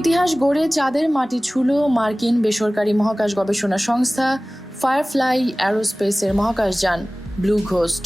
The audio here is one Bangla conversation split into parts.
ইতিহাস গড়ে চাঁদের মাটি ছুল মার্কিন বেসরকারি মহাকাশ গবেষণা সংস্থা ফায়ারফ্লাই অ্যারোস্পেসের মহাকাশযান ব্লু ঘোস্ট।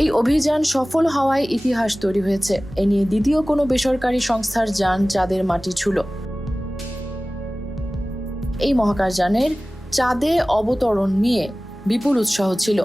এই অভিযান সফল হওয়ায় ইতিহাস তৈরি হয়েছে। এ নিয়ে দ্বিতীয় কোনো বেসরকারি সংস্থার যান চাঁদের মাটি ছুল। এই মহাকাশযানের চাঁদে অবতরণ নিয়ে বিপুল উৎসাহ ছিল।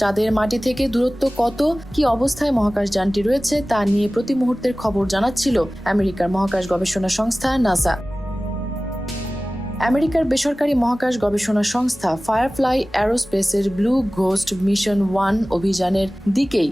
চাঁদের মাটি থেকে দূরত্ব কত? কি অবস্থায় মহাকাশ যানটি রয়েছে তা নিয়ে প্রতি মুহূর্তের খবর জানাচ্ছিল আমেরিকার মহাকাশ গবেষণা সংস্থা নাসা। আমেরিকার বেসরকারি মহাকাশ গবেষণা সংস্থা ফায়ারফ্লাই অ্যারোস্পেসের ব্লু ঘোস্ট মিশন ওয়ান অভিযানের দিকেই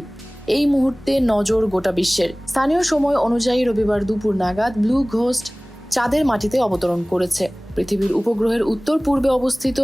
এই মুহূর্তে নজর গোটা বিশ্বের। স্থানীয় সময় অনুযায়ী রবিবার দুপুর নাগাদ ব্লু ঘোস্ট চাঁদের মাটিতে অবতরণ করেছে। পৃথিবীর উপগ্রহের উত্তর পূর্বে অবস্থিত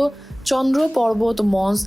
চন্দ্র পর্বত মঞ্চ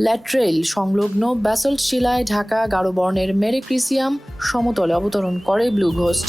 ল্যাট্রেল সংলগ্ন ব্যাসল্ট শিলায় ঢাকা গাঢ় বর্ণের মেরিক্রিসিয়াম সমতলে অবতরণ করে ব্লু ঘোস্ট।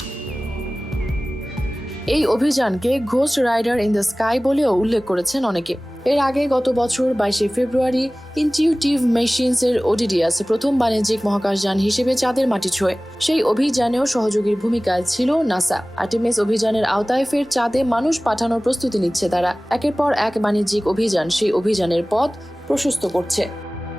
এই অভিযানকে Ghost Rider in the sky বলেও উল্লেখ করেছেন অনেকে। এর আগে গত বছর বাইশে ফেব্রুয়ারি ইনটিউটিভ মেশিনস এর ওডিডিয়াস প্রথম বাণিজ্যিক মহাকাশযান হিসেবে চাঁদের মাটি ছোঁয়। সেই অভিযানেও সহযোগীর ভূমিকায় ছিল নাসা। আর্টেমিস অভিযানের আওতায় ফের চাঁদে মানুষ পাঠানোর প্রস্তুতি নিচ্ছে তারা। একের পর এক বাণিজ্যিক অভিযান সেই অভিযানের পথ প্রশস্ত করছে।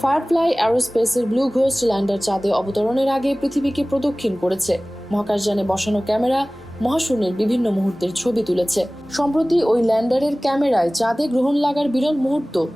ফায়ারফ্লাই অ্যারোস্পেসের ব্লু ঘোস্ট ল্যান্ডার চাঁদে অবতরণের আগে পৃথিবীকে প্রদক্ষিণ করেছে। মহাকাশযানে বসানো ক্যামেরা মহাশূন্যের বিভিন্ন মুহূর্তের ছবি তুলেছে। সম্প্রতি ওই ল্যান্ডারের ক্যামেরায় চাঁদে গ্রহণ লাগার বিরল মুহূর্ত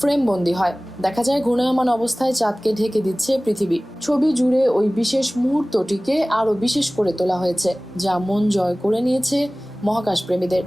ফ্রেমবন্দি হয়। দেখা যায়, ঘূর্ণায়মান অবস্থায় চাঁদকে ঢেকে দিচ্ছে পৃথিবী। ছবি জুড়ে ওই বিশেষ মুহূর্তটিকে আরও বিশেষ করে তোলা হয়েছে, যা মন জয় করে নিয়েছে মহাকাশ প্রেমীদের।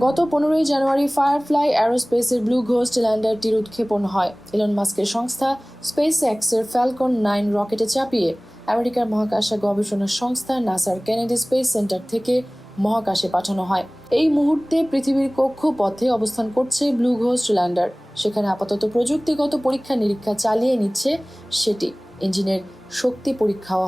গত পনেরোই জানুয়ারি ফায়ারফ্লাই অ্যারোস্পেসের ব্লু ঘোস্ট ল্যান্ডারটির উৎক্ষেপণ হয়। এলন মাস্কের সংস্থা স্পেস এক্সের ফ্যালকন নাইন রকেটে চাপিয়ে আমেরিকার মহাকাশ গবেষণা সংস্থা নাসার কেনেডি স্পেস সেন্টার থেকে মহাকাশে পাঠানো হয়। এই মুহূর্তে পৃথিবীর কক্ষপথে অবস্থান করছে ব্লু ঘোস্ট ল্যান্ডার। সেখানে আপাতত প্রযুক্তিগত পরীক্ষা নিরীক্ষা চালিয়ে নিচ্ছে সেটি। ইঞ্জিনের শক্তি পরীক্ষাও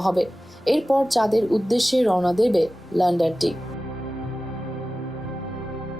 হবে। এরপর চাঁদের উদ্দেশ্যে রওনা দেবে ল্যান্ডারটি।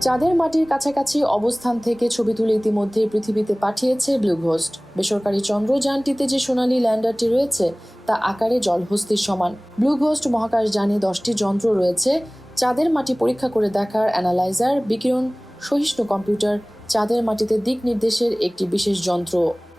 চাঁদের মাটির কাছাকাছি অবস্থান থেকে ছবি তুলে ইতিমধ্যে পৃথিবীতে পাঠিয়েছে ব্লু ঘোস্ট বেসরকারি চন্দ্রযানটিতে যে সোনালী ল্যান্ডারটি রয়েছে, তা আকারে জলহস্তির সমান। ব্লু ঘোস্ট মহাকাশ যানে দশটি যন্ত্র রয়েছে, চাঁদের মাটি পরীক্ষা করে দেখার অ্যানালাইজার, বিকিরণ, সহিষ্ণু কম্পিউটার, চাঁদের মাটিতে দিক নির্দেশের একটি বিশেষ যন্ত্র।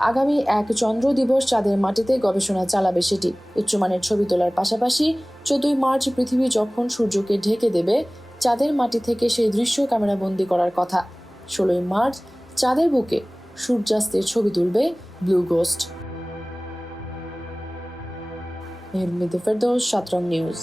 আগামী এক চন্দ্র দিবস চাঁদের মাটিতে গবেষণা চালাবে সেটি। উচ্চমানের ছবি তোলার পাশাপাশি চোদ্দই মার্চ পৃথিবী যখন সূর্যকে ঢেকে দেবে চাঁদের মাটি থেকে সেই দৃশ্য ক্যামেরা বন্দি করার কথা। ষোলোই মার্চ, চাঁদের বুকে সূর্যাস্তের ছবি তুলবে ব্লু গোস্ট। নির্মিত ফেরদৌস, সাতরং নিউজ।